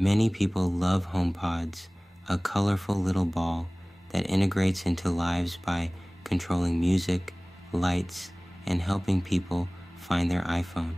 Many people love HomePods, a colorful little ball that integrates into lives by controlling music, lights, and helping people find their iPhone.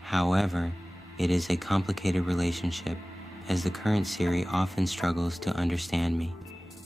However, it is a complicated relationship as the current Siri often struggles to understand me.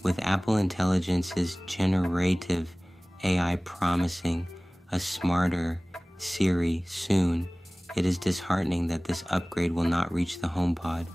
With Apple Intelligence's generative AI promising a smarter Siri soon, it is disheartening that this upgrade will not reach the HomePod,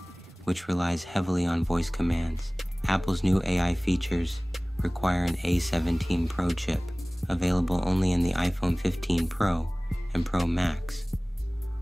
which relies heavily on voice commands. Apple's new AI features require an A17 Pro chip, available only in the iPhone 15 Pro and Pro Max.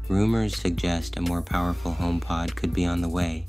Rumors suggest a more powerful HomePod could be on the way,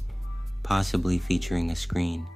possibly featuring a screen.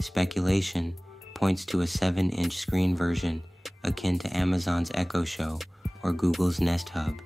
Speculation points to a 7 inch screen version akin to Amazon's Echo Show or Google's Nest Hub.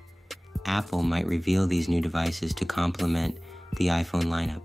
Apple might reveal these new devices to complement the iPhone lineup.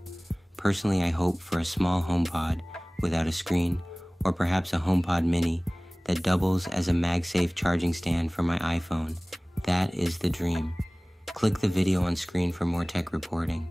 Personally, I hope for a small HomePod without a screen, or perhaps a HomePod mini that doubles as a MagSafe charging stand for my iPhone. That is the dream. Click the video on screen for more tech reporting.